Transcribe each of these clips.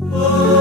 我。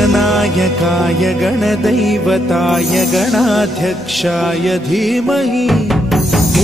गणनायकाय गणदैवताय गणाध्यक्षाय धीमहि